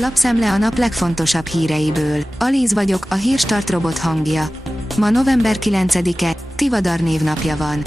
Lapszemle a nap legfontosabb híreiből. Alíz vagyok, a hírstart robot hangja. Ma november 9-e, Tivadar névnapja van.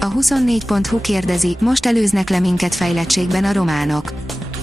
A 24.hu kérdezi, most előznek le minket fejlettségben a románok.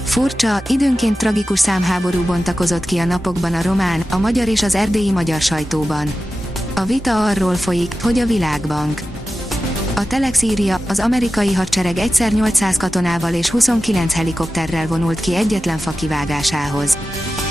Furcsa, időnként tragikus számháború bontakozott ki a napokban a román, a magyar és az erdélyi magyar sajtóban. A vita arról folyik, hogy a világbank. A Telex írja, az amerikai hadsereg egyszer 800 katonával és 29 helikopterrel vonult ki egyetlen fa kivágásához.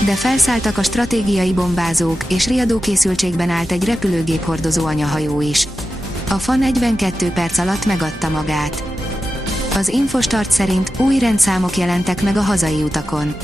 De felszálltak a stratégiai bombázók, és riadó készültségben állt egy repülőgép hordozó anyahajó is. A fa 42 perc alatt megadta magát. Az Infostart szerint új rendszámok jelentek meg a hazai utakon.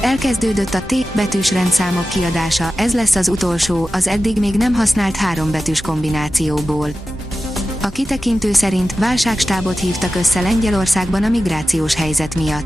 Elkezdődött a T betűs rendszámok kiadása, ez lesz az utolsó, az eddig még nem használt három betűs kombinációból. A kitekintő szerint válságstábot hívtak össze Lengyelországban a migrációs helyzet miatt.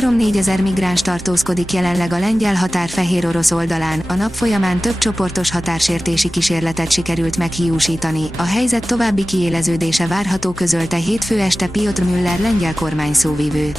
3-4 ezer migráns tartózkodik jelenleg a lengyel határ fehér orosz oldalán, a nap folyamán több csoportos határsértési kísérletet sikerült meghiúsítani, a helyzet további kiéleződése várható közölte hétfő este Piotr Müller lengyel kormány szóvivő.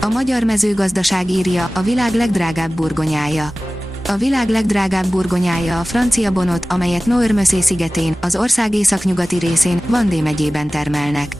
A magyar mezőgazdaság írja, a világ legdrágább burgonyája. A világ legdrágább burgonyája a francia bonot, amelyet Noirmöszé szigetén, az ország északnyugati részén, Vandé megyében termelnek.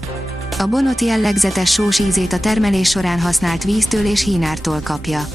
A bonot jellegzetes sós ízét a termelés során használt víztől és hínártól kapja.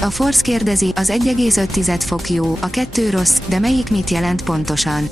A Force kérdezi, az 1,5 fok jó, a 2 rossz, de melyik mit jelent pontosan?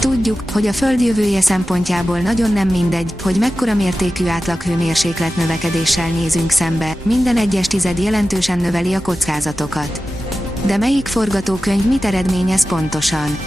Tudjuk, hogy a Föld jövője szempontjából nagyon nem mindegy, hogy mekkora mértékű átlaghőmérséklet növekedéssel nézünk szembe, minden egyes tized jelentősen növeli a kockázatokat. De melyik forgatókönyv mit eredményez pontosan?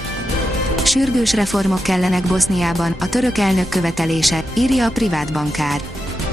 Sürgős reformok kellenek Boszniában, a török elnök követelése, írja a privát bankár.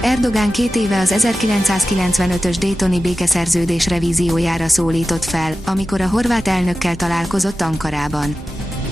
Erdogán két éve az 1995-ös Daytoni békeszerződés revíziójára szólított fel, amikor a horvát elnökkel találkozott Ankarában.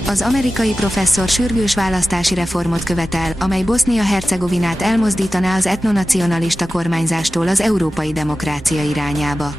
Az amerikai professzor sürgős választási reformot követel, amely Bosznia-Hercegovinát elmozdítaná az etnonacionalista kormányzástól az európai demokrácia irányába.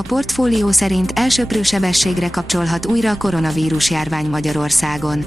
A portfólió szerint elsőprő sebességre kapcsolhat újra a koronavírus járvány Magyarországon.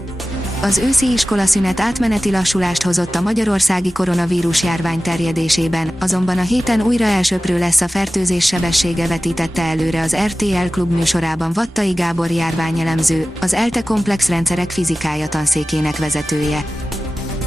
Az őszi iskolaszünet átmeneti lassulást hozott a magyarországi koronavírus járvány terjedésében, azonban a héten újra elsőprő lesz a fertőzés sebessége vetítette előre az RTL klub műsorában Vattai Gábor járványelemző, az ELTE komplex rendszerek fizikája tanszékének vezetője.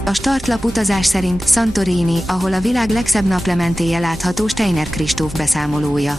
A startlap utazás szerint Santorini, ahol a világ legszebb naplementéje látható Steiner Kristóf beszámolója.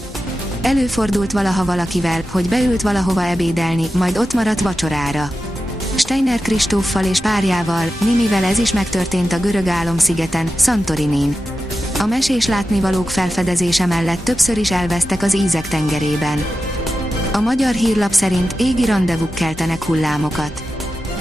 Előfordult valaha valakivel, hogy beült valahova ebédelni, majd ott maradt vacsorára. Steiner Kristóffal és párjával, Nimivel ez is megtörtént a görög álomszigeten, Santorinin. A mesés látnivalók felfedezése mellett többször is elvesztek az ízek tengerében. A magyar hírlap szerint égi rendezvúk keltenek hullámokat.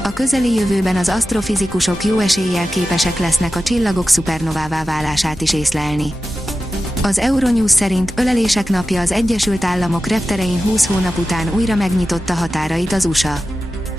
A közeli jövőben az asztrofizikusok jó eséllyel képesek lesznek a csillagok szupernovává válását is észlelni. Az Euronews szerint ölelések napja az Egyesült Államok repterein 20 hónap után újra megnyitotta határait az USA.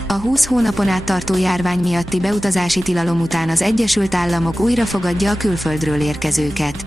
A 20 hónapon át tartó járvány miatti beutazási tilalom után az Egyesült Államok újra fogadja a külföldről érkezőket.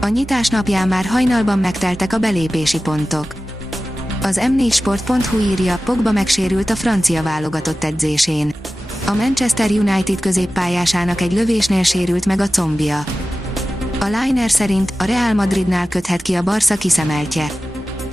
A nyitás napján már hajnalban megteltek a belépési pontok. Az m4sport.hu írja, Pogba megsérült a francia válogatott edzésén. A Manchester United középpályásának egy lövésnél sérült meg a combja. A Liner szerint a Real Madridnál köthet ki a Barca kiszemeltje.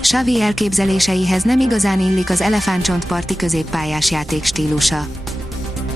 Xavi elképzeléseihez nem igazán illik az elefántcsontparti középpályás játék stílusa.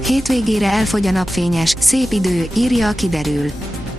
Hétvégére elfogy a napfényes, szép idő, írja a kiderül.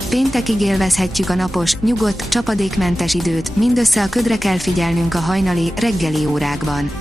Péntekig élvezhetjük a napos, nyugodt, csapadékmentes időt, mindössze a ködre kell figyelnünk a hajnali, reggeli órákban.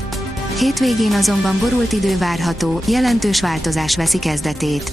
Hétvégén azonban borult idő várható, jelentős változás veszi kezdetét.